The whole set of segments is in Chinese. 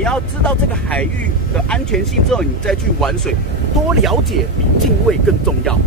你要知道这个海域的安全性之后，你再去玩水，多了解比敬畏更重要。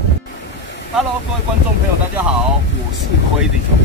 Hello，各位观众朋友，大家好，我是 Crazy 熊。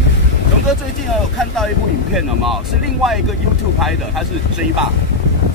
熊哥最近呢有看到一部影片了吗？是另外一个 YouTube 拍的，他是 J 爸。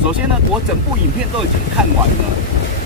首先呢，我整部影片都已经看完了，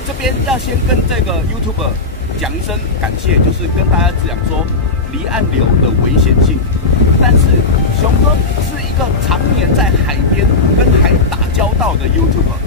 这边要先跟这个 YouTube 讲一声感谢，就是跟大家讲说离岸流的危险性。但是熊哥是个常年在海边跟海打交道的 YouTuber，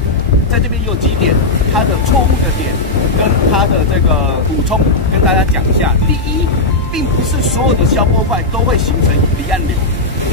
在这边有几点他的错误的点跟他的这个补充，跟大家讲一下。第一，并不是所有的消波块都会形成离岸流。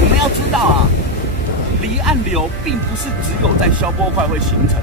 我们要知道啊，离岸流并不是只有在消波块会形成。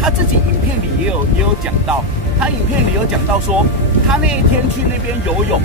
他自己影片里也有也有讲到，他影片里有讲到说，他那一天去那边游泳。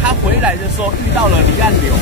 他回来的时候遇到了离岸流，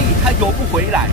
以他游不回来。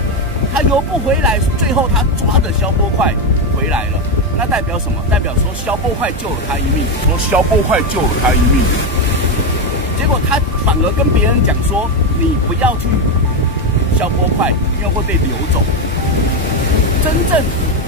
他游不回来，最后他抓着消波块回来了。那代表什么？代表说消波块救了他一命。说消波块救了他一命。结果他反而跟别人讲说：“你不要去消波块，因为会被流走。”真正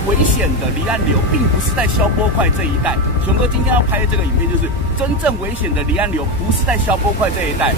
危险的离岸流，并不是在消波块这一带。熊哥今天要拍的这个影片，就是真正危险的离岸流，不是在消波块这一带。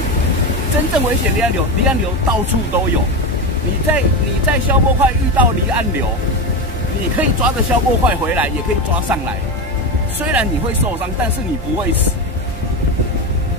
真正危险离岸流，离岸流到处都有。你在你在消波块遇到离岸流，你可以抓着消波块回来，也可以抓上来。虽然你会受伤，但是你不会死。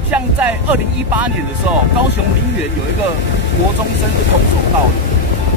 像在二零一八年的时候，高雄林园有一个国中生是空手道的，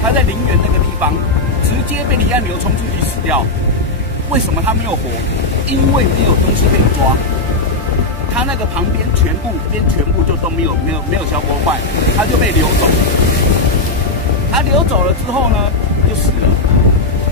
他在林园那个地方直接被离岸流冲出去死掉。为什么他没有活？因为没有东西可以抓。他那个旁边全部边全部没有没有没有消波块，它就被流走。它流走了之后呢，就死了。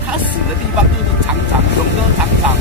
它死的地方就是常常熊哥常常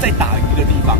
在打鱼的地方，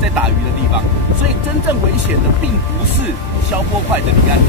在打鱼的地方。所以真正危险的并不是消波块的离岸流。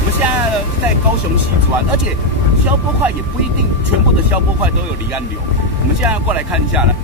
我们现在呢在高雄西子湾，而且消波块也不一定全部的消波块都有离岸流。我们现在要过来看一下来。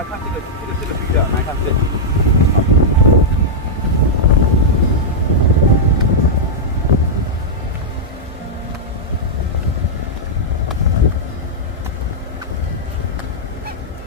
来，看这个这个这个鱼啊，来看这。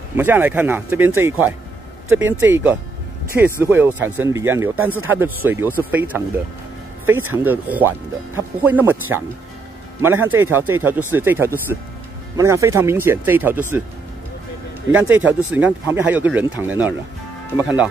我们现在来看啊，这边这一块，这边这一个确实会有产生离岸流，但是它的水流是非常的。非常的缓的，它不会那么强。我们来看这一条，这一条就是，这一条就是。我们来看非常明显，这一条就是。你看这一条就是，你看旁边还有个人躺在那儿了，有没有看到？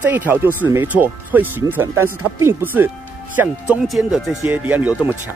这一条就是没错，会形成，但是它并不是像中间的这些离岸流这么强。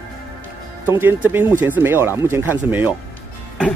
中间这边目前是没有了，目前看是没有。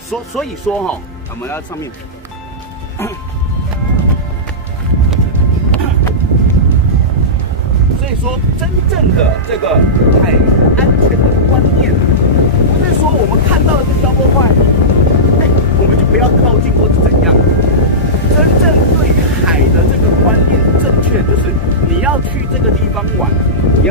所所以说哈，我们要上面。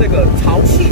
这个潮汐，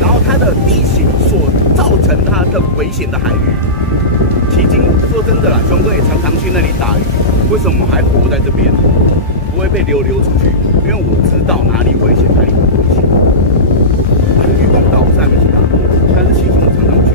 然后它的地形所造成它的危险的海域。迄今说真的啦，熊哥也常常去那里打鱼。为什么还活在这边，不会被流流出去？因为我知道哪里危险，哪里不危险。渔光岛在没去打，但是其中常常去，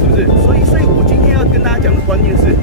是不是？所以，所以我今天要跟大家讲的观念是。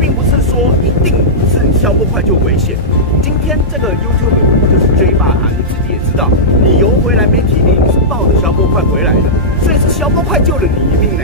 并不是说一定是消波块就危险。今天这个 YouTube 就是 J 爸啊，你自己道，你游回来没体力，你是抱着消波块回来的，所以是消波块救了你一命呢。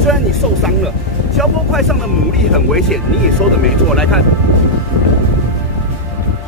虽然你受伤了，消波块上的牡蛎很危险，你也说的没错。来看，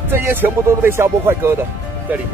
这些全部都是被消波块割的，这里。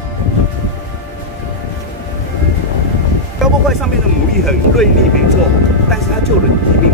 消波块上面的牡蛎很锐利，没错，但是它救了你一命。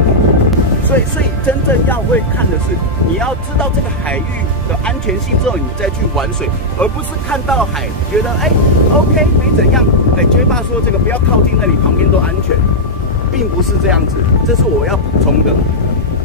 所以，所以真正要会看的是，你要知道这个海域的安全性之后，你再去玩水，而不是看到海觉得哎，OK 没怎样。哎，J 爸说这个不要靠近那里，旁边都安全，并不是这样子。这是我要补充的。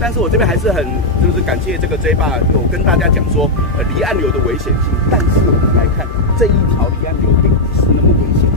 但是我这边还是很就是感谢这个 J 爸有跟大家讲说，呃，离岸流的危险性。但是我们来看这一条离岸流并不是那么危险。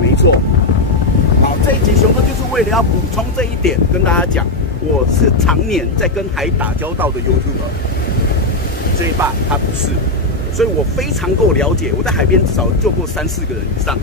没错，好，这一集熊哥就是为了要补充这一点，跟大家讲，我是常年在跟海打交道的 YouTuber，这一霸他不是，所以我非常够了解。我在海边至少救过三四个人以上了，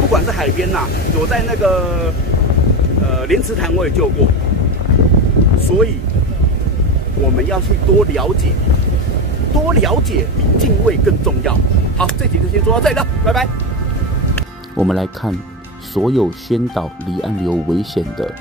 不管是海边呐，我在那个呃莲池潭我也救过，所以我们要去多了解，多了解比敬畏更重要。好，这集就先说到这里了，拜拜。我们来看所有宣导离岸流危险的，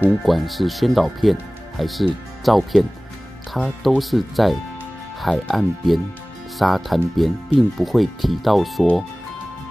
不管是宣导片还是照片，它都是在海岸边、沙滩边，并不会提到说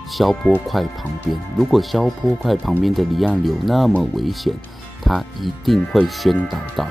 消波块旁边。如果消波块旁边的离岸流那么危险，它一定会宣导到。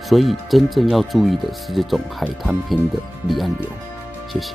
所以真正要注意的是这种海滩边的离岸流。谢谢。